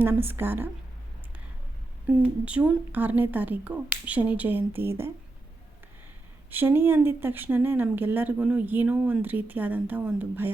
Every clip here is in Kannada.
ನಮಸ್ಕಾರ. ಜೂನ್ ಆರನೇ ತಾರೀಕು ಶನಿ ಜಯಂತಿ ಇದೆ. ಶನಿ ಅಂದಿದ ತಕ್ಷಣವೇ ನಮಗೆಲ್ಲರಿಗೂ ಏನೋ ಒಂದು ರೀತಿಯಾದಂಥ ಒಂದು ಭಯ.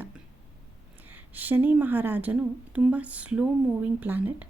ಶನಿ ಮಹಾರಾಜನು ತುಂಬ slow moving planet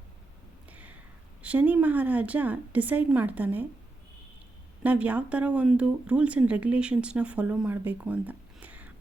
Shani Maharaja decide ಮಾಡ್ತಾನೆ, ನಾವು ಯಾವ ಥರ ಒಂದು ರೂಲ್ಸ್ ಆ್ಯಂಡ್ ರೆಗ್ಯುಲೇಷನ್ಸ್ನ ಫಾಲೋ ಮಾಡಬೇಕು ಅಂತ.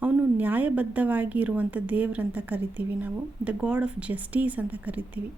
ಅವನು ನ್ಯಾಯಬದ್ಧವಾಗಿ ಇರುವಂಥ ದೇವರಂತ ಕರಿತೀವಿ ನಾವು ದ ಗಾಡ್ ಆಫ್ ಜಸ್ಟೀಸ್ ಅಂತ ಕರಿತೀವಿ.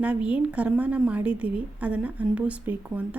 ನಾವು ಏನು ಕರ್ಮನ ಮಾಡಿದ್ದೀವಿ ಅದನ್ನು ಅನುಭವಿಸ್ಬೇಕು ಅಂತ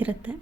ಇರುತ್ತೆ.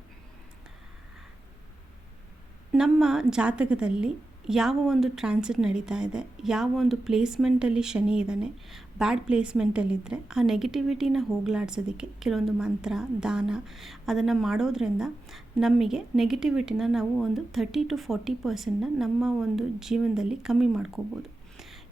ನಮ್ಮ ಜಾತಕದಲ್ಲಿ ಯಾವ ಒಂದು ಟ್ರಾನ್ಸಿಟ್ ನಡೀತಾ ಇದೆ, ಯಾವ ಒಂದು ಪ್ಲೇಸ್ಮೆಂಟಲ್ಲಿ ಶನಿ ಇದ್ದಾನೆ ಬ್ಯಾಡ್ ಪ್ಲೇಸ್ಮೆಂಟಲ್ಲಿದ್ದರೆ ಆ ನೆಗೆಟಿವಿಟಿನ ಹೋಗಲಾಡ್ಸೋದಕ್ಕೆ ಕೆಲವೊಂದು ಮಂತ್ರ, ದಾನ ಅದನ್ನು ಮಾಡೋದ್ರಿಂದ ನಮಗೆ ನೆಗೆಟಿವಿಟಿನ ನಾವು ಒಂದು ಥರ್ಟಿ ಟು ಫಾರ್ಟಿ ಪರ್ಸೆಂಟ್ನ ನಮ್ಮ ಒಂದು ಜೀವನದಲ್ಲಿ ಕಮ್ಮಿ ಮಾಡ್ಕೋಬೋದು.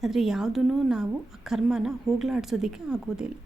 ಆದರೆ ಯಾವುದೂ ನಾವು ಆ ಕರ್ಮನ ಹೋಗಲಾಡ್ಸೋದಕ್ಕೆ ಆಗೋದಿಲ್ಲ.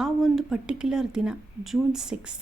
ಆ ಒಂದು ಪರ್ಟಿಕ್ಯುಲರ್ ದಿನ ಜೂನ್ ಸಿಕ್ಸ್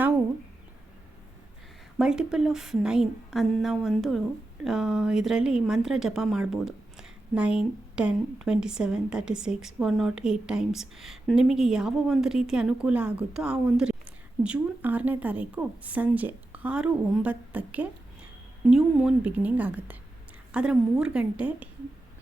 ನಾವು ಮಲ್ಟಿಪಲ್ ಆಫ್ ನೈನ್ ಅನ್ನೋ ಒಂದು ಇದರಲ್ಲಿ ಮಂತ್ರ ಜಪ ಮಾಡ್ಬೋದು. Nine ten twenty seven thirty six one naught eight times ನಿಮಗೆ ಯಾವ ಒಂದು ರೀತಿ ಅನುಕೂಲ ಆಗುತ್ತೋ ಆ ಒಂದು ಜೂನ್ ಆರನೇ ತಾರೀಕು ಸಂಜೆ ಆರು ಒಂಬತ್ತಕ್ಕೆ ನ್ಯೂ ಮೂನ್ ಬಿಗಿನಿಂಗ್ ಆಗುತ್ತೆ. ಅದರ ಮೂರು ಗಂಟೆ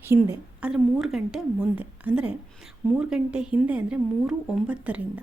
ಹಿಂದೆ, ಅದರ ಮೂರು ಗಂಟೆ ಮುಂದೆ. ಅಂದರೆ ಮೂರು ಗಂಟೆ ಹಿಂದೆ ಅಂದರೆ ಮೂರು ಒಂಬತ್ತರಿಂದ.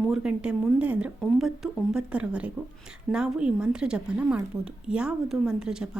ಮೂರು ಗಂಟೆ ಮುಂದೆ ಅಂದರೆ ಒಂಬತ್ತು, ಒಂಬತ್ತರವರೆಗೂ ನಾವು ಈ ಮಂತ್ರ ಜಪನ ಮಾಡ್ಬೋದು. ಯಾವುದು ಮಂತ್ರ ಜಪ?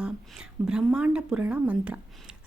ಬ್ರಹ್ಮಾಂಡ ಪುರಾಣ ಮಂತ್ರ.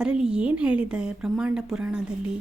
ಅದರಲ್ಲಿ ಏನು ಹೇಳಿದೆ ಬ್ರಹ್ಮಾಂಡ ಪುರಾಣದಲ್ಲಿ?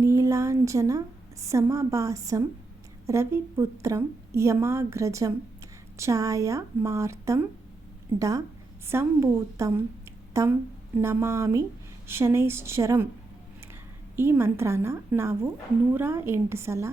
ನೀಲಾಂಜನ ಸಮಭಾಸಂ ರವಿಪುತ್ರಂ ಯಮಾಗ್ರಜಂ ಛಾಯ ಮಾರ್ತಂ ಡ ಸಂಭೂತಂ ತಂ ನಮಾಮಿ ಶನೈಶ್ಚರಂ ಈ ಮಂತ್ರನ ನಾವು ನೂರ ಎಂಟು ಸಲ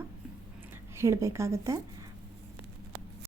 ಹೇಳಬೇಕಾಗತ್ತೆ.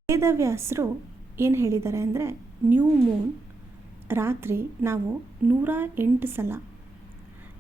ವೇದವ್ಯಾಸರು ಏನು ಹೇಳಿದ್ದಾರೆ ಅಂದರೆ ನ್ಯೂ ಮೂನ್ ರಾತ್ರಿ ನಾವು ನೂರ ಎಂಟು ಸಲ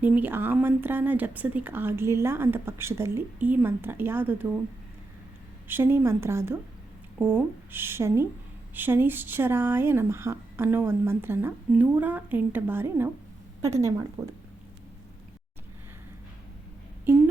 ನಿಮಗೆ ಆ ಮಂತ್ರನ ಜಪಿಸೋದಕ್ಕೆ ಆಗಲಿಲ್ಲ ಅಂತ ಪಕ್ಷದಲ್ಲಿ ಈ ಮಂತ್ರ ಯಾವುದದು? ಶನಿ ಮಂತ್ರ ಅದು. ಓಂ ಶನಿ ಶನಿಶ್ಚರಾಯ ನಮಃ ಅನ್ನೋ ಒಂದು ಮಂತ್ರನ ನೂರ ಎಂಟು ಬಾರಿ ನಾವು ಪಠನೆ ಮಾಡ್ಬೋದು.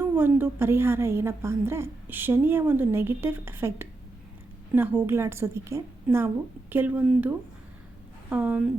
ಇನ್ನೂ ಒಂದು ಪರಿಹಾರ ಏನಪ್ಪ ಅಂದರೆ ಶನಿಯ ಒಂದು ನೆಗೆಟಿವ್ ಎಫೆಕ್ಟ್ನ ಹೋಗಲಾಡ್ಸೋದಕ್ಕೆ ನಾವು ಕೆಲವೊಂದು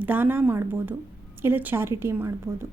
ದಾನ ಮಾಡ್ಬೋದು, ಇಲ್ಲ ಚಾರಿಟಿ ಮಾಡ್ಬೋದು.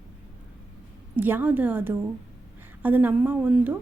ಯಾವುದು ಅದು ಅದು ನಮ್ಮ ಒಂದು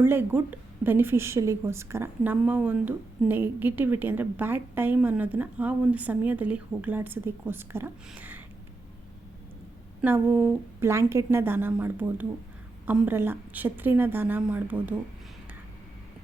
ಒಳ್ಳೆ ಗುಡ್ ಬೆನಿಫಿಷಿಯಲಿಗೋಸ್ಕರ ನಮ್ಮ ಒಂದು ನೆಗೆಟಿವಿಟಿ ಅಂದರೆ ಬ್ಯಾಡ್ ಟೈಮ್ ಅನ್ನೋದನ್ನು ಆ ಒಂದು ಸಮಯದಲ್ಲಿ ಹೋಗಲಾಡ್ಸೋದಕ್ಕೋಸ್ಕರ ನಾವು ಬ್ಲ್ಯಾಂಕೆಟ್ನ ದಾನ ಮಾಡ್ಬೋದು. ಅಂಬ್ರಲ ಛತ್ರಿನ ದಾನ ಮಾಡ್ಬೋದು,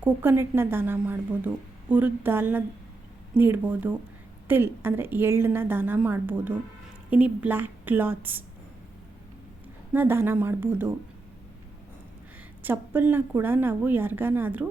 ಕೋಕೋನೆಟ್ನ ದಾನ ಮಾಡ್ಬೋದು, ಉರಿದ ದಾಲ್ನ ನೀಡ್ಬೋದು, ತಿಲ್ ಅಂದರೆ ಎಳ್ಳನ್ನ ದಾನ ಮಾಡ್ಬೋದು, ಇನಿ ಬ್ಲ್ಯಾಕ್ ಕ್ಲಾತ್ಸ್ನ ದಾನ ಮಾಡ್ಬೋದು. ಚಪ್ಪಲನ್ನ ಕೂಡ ನಾವು ಯಾರಿಗಾನಾದರೂ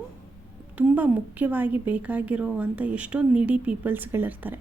ತುಂಬ ಮುಖ್ಯವಾಗಿ ಬೇಕಾಗಿರೋವಂಥ ಎಷ್ಟೊಂದು ನಿಡಿ ಪೀಪಲ್ಸ್ಗಳಿರ್ತಾರೆ,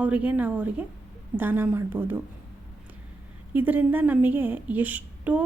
ಅವರಿಗೆ ನಾವು ಅವರಿಗೆ ದಾನ ಮಾಡ್ಬೋದು. ಇದರಿಂದ ನಮಗೆ ಎಷ್ಟೋ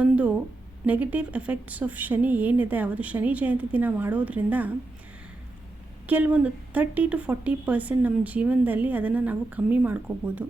ಒಂದು ನೆಗೆಟಿವ್ ಎಫೆಕ್ಟ್ಸ್ ಆಫ್ ಶನಿ ಏನಿದೆ, ಅವತ್ತು ಶನಿ ಜಯಂತಿ ದಿನ ಮಾಡೋದ್ರಿಂದ ಕೆಲವೊಂದು ತರ್ಟಿ ಟು ಫಾರ್ಟಿ ಪರ್ಸೆಂಟ್ ನಮ್ಮ ಜೀವನದಲ್ಲಿ ಅದನ್ನು ನಾವು ಕಮ್ಮಿ ಮಾಡ್ಕೋಬೋದು.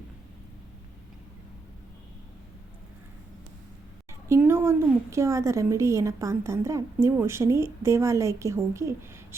ಇನ್ನೂ ಒಂದು ಮುಖ್ಯವಾದ ರೆಮಿಡಿ ಏನಪ್ಪ ಅಂತಂದರೆ, ನೀವು ಶನಿ ದೇವಾಲಯಕ್ಕೆ ಹೋಗಿ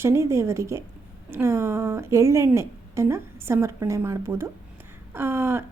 ಶನಿ ದೇವರಿಗೆ ಎಳ್ಳೆಣ್ಣೆಯನ್ನು ಸಮರ್ಪಣೆ ಮಾಡ್ಬೋದು.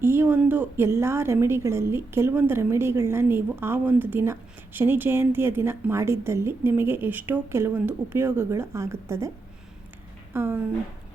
ಈ ಒಂದು ಎಲ್ಲ ರೆಮಿಡಿಗಳಲ್ಲಿ ಕೆಲವೊಂದು ರೆಮಿಡಿಗಳನ್ನ ನೀವು ಆ ಒಂದು ದಿನ, ಶನಿ ಜಯಂತಿಯ ದಿನ ಮಾಡಿದ್ದಲ್ಲಿ ನಿಮಗೆ ಎಷ್ಟೋ ಕೆಲವೊಂದು ಉಪಯೋಗಗಳು ಆಗುತ್ತದೆ.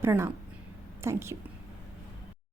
ಪ್ರಣಾಮ್. Thank you.